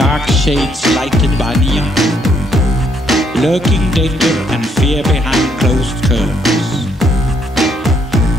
dark shades lighted by neon. Lurking danger and fear behind closed curtains.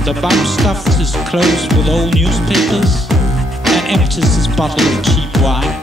The bum stuffs his clothes with old newspapers and empties his bottle of cheap wine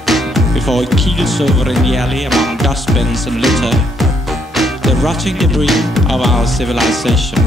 before he keels over in the alley among dustbins and litter, the rotting debris of our civilization.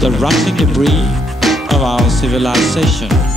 The rotting debris of our civilization.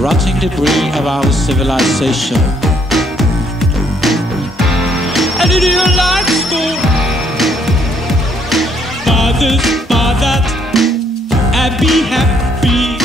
Rotting debris of our civilization. And in your life school, buy this, buy that, and be happy.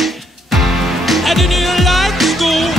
And in your life school,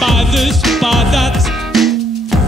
buy this, buy that,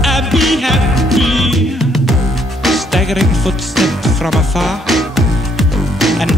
and be happy. Staggering footsteps from afar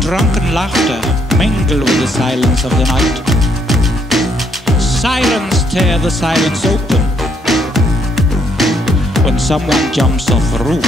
drunken laughter mingle with the silence of the night. Sirens tear the silence open when someone jumps off a roof.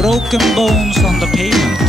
Broken bones on the pavement.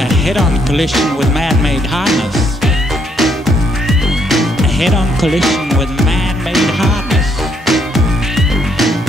A head-on collision with man-made harness. A head-on collision with man-made harness.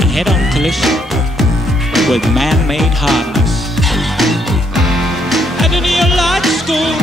A head-on collision with man-made harness. And in your light school,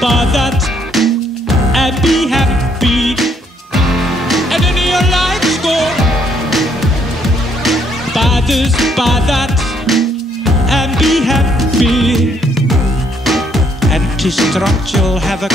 buy that, and be happy. And in your light school, buy that, and be happy. Anti-structural havoc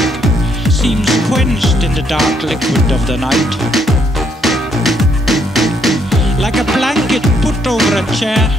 seems quenched in the dark liquid of the night. Like a blanket put over a chair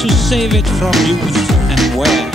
to save it from use and wear.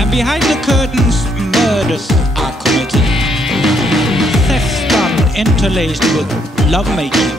And behind the curtains, murders are committed. Theft done interlaced with lovemaking.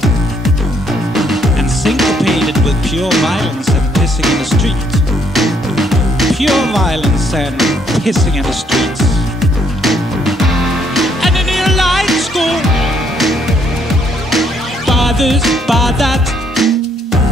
And syncopated with pure violence and pissing in the street. Pure violence and pissing in the streets. This, buy that,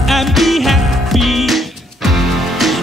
and be happy.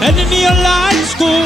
And in your light school,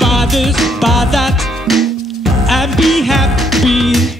buy this, buy that, and be happy.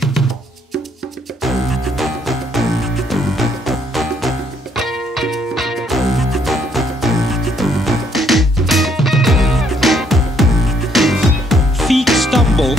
Feet stumble,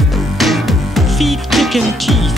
feet kicking teeth, feet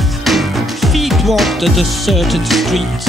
walk the deserted streets,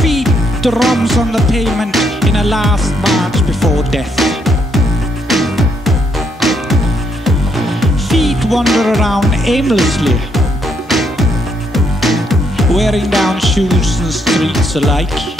feet drums on the pavement in a last march before death. Feet wander around aimlessly, wearing down shoes and streets alike.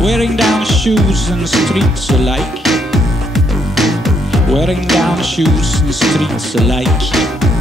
Wearing down shoes and streets alike. Wearing down shoes and streets alike.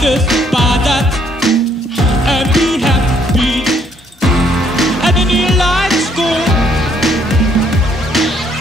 This, buy that, and be happy. And in your school,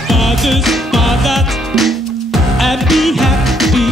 buy this, buy that, and be happy.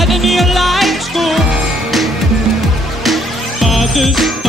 And in your light school, by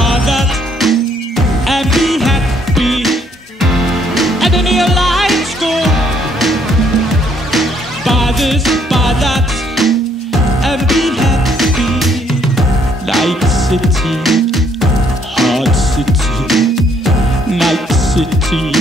city,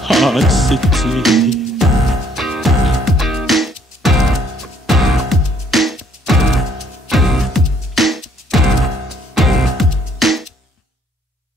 hard city.